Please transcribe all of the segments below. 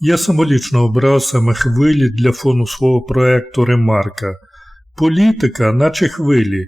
Я самолічно обрав саме хвилі для фону свого проекту Ремарка. Політика, наче хвилі,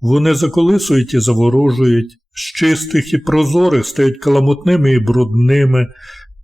вони заколисують і заворожують, з чистих і прозорих стають каламутними і брудними,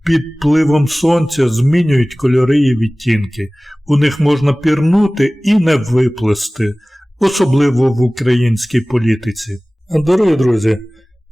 під пливом сонця змінюють кольори і відтінки. У них можна пірнути і не виплести, особливо в українській політиці. Дорогі друзі,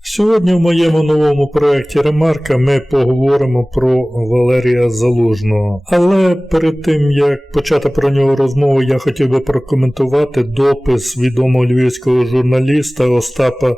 сьогодні в моєму новому проєкті Ремарка ми поговоримо про Валерія Залужного. Але перед тим як почати про нього розмову, я хотів би прокоментувати допис відомого львівського журналіста Остапа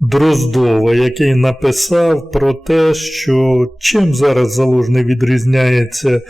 Дроздова, який написав про те, що чим зараз Залужний відрізняється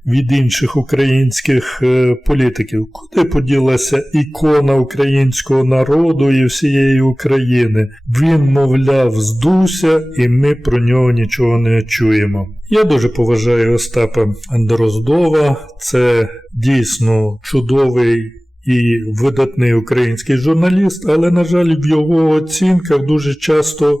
від інших українських е, політиків, куди поділася ікона українського народу і всієї України. Він, мовляв, здувся, і ми про нього нічого не чуємо. Я дуже поважаю Остапа Дроздова, це дійсно чудовий. І видатний український журналіст, але, на жаль, в його оцінках дуже часто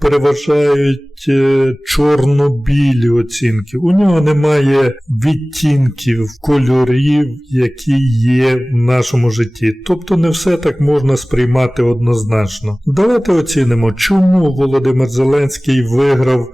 переважають е, чорно-білі оцінки. У нього немає відтінків, кольорів, які є в нашому житті. Тобто не все так можна сприймати однозначно. Давайте оцінимо, чому Володимир Зеленський виграв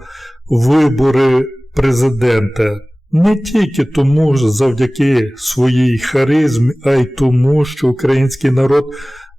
вибори президента. Не тільки тому завдяки своїй харизмі, а й тому, що український народ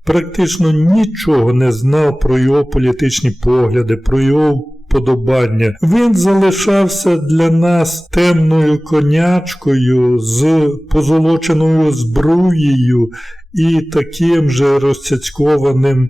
практично нічого не знав про його політичні погляди, про його подобання. Він залишався для нас темною конячкою з позолоченою збруєю і таким же розцяцькованим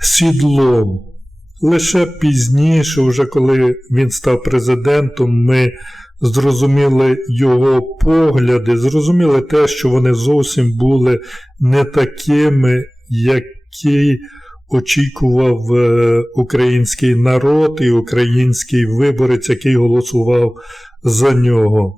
сідлом. Лише пізніше, вже коли він став президентом, ми зрозуміли його погляди, зрозуміли те, що вони зовсім були не такими, який очікував е, український народ і український виборець, який голосував за нього.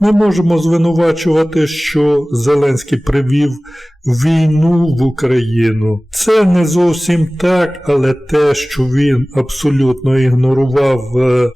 Ми можемо звинувачувати, що Зеленський привів війну в Україну. Це не зовсім так, але те, що він абсолютно ігнорував е, е,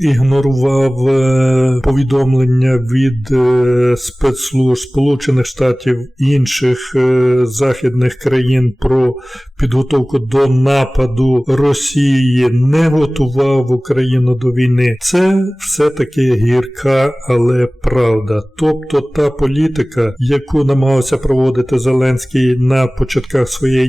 ігнорував е, повідомлення від е, спецслужб Сполучених Штатів інших е, західних країн про підготовку до нападу Росії, не готував Україну до війни. Це все-таки гірка, але правда. Тобто та політика, яку намагався проводити Зеленський, Зеленський на початках своєї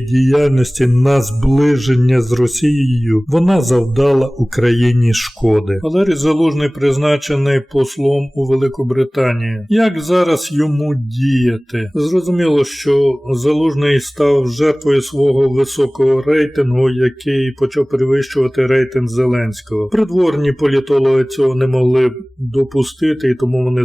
діяльності на зближення з Росією, вона завдала Україні шкоди. Валерій Залужний призначений послом у Велику Британію. Як зараз йому діяти? Зрозуміло, що Залужний став жертвою свого високого рейтингу, який почав перевищувати рейтинг Зеленського. Придворні політологи цього не могли допустити, і тому вони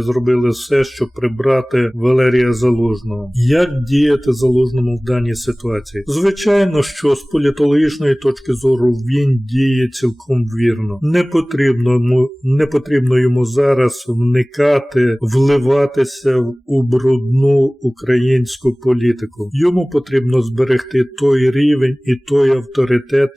зробили все, щоб прибрати Валерія Залужного. Як діяти діяти залужному в даній ситуації. Звичайно, що з політологічної точки зору він діє цілком вірно. Не потрібно йому, не потрібно йому зараз вникати, вливатися у брудну українську політику. Йому потрібно зберегти той рівень і той авторитет,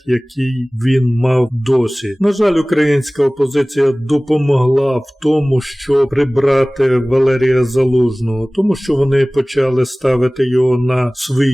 який він мав досі. На жаль, українська опозиція допомогла в тому, щоб прибрати Валерія Залужного, тому що вони почали ставити його на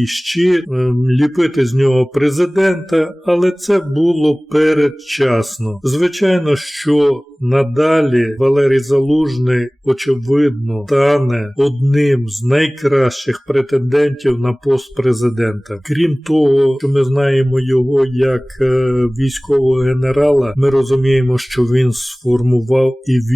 щит, ем, ліпити з нього президента, але це було передчасно. Звичайно, що надалі Валерій Залужний, очевидно, стане одним з найкращих претендентів на пост президента. Крім того, що ми знаємо його як е, військового генерала, ми розуміємо, що він сформував і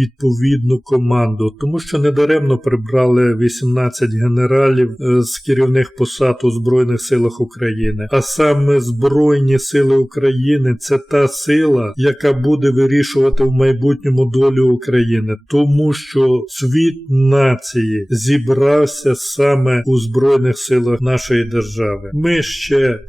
відповідну команду, тому що недаремно прибрали 18 генералів е, з керівних посад у Збройних силах України, а саме Збройні Сили України це та сила, яка буде вирішувати в майбутньому долю України, тому що світ нації зібрався саме у Збройних силах нашої держави. Ми ще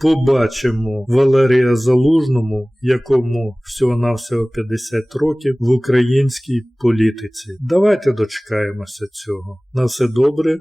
побачимо Валерія Залужному, якому всього-навсього 50 років в українській політиці. Давайте дочекаємося цього. На все добре,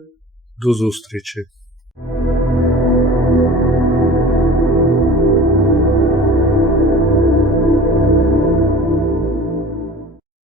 до зустрічі!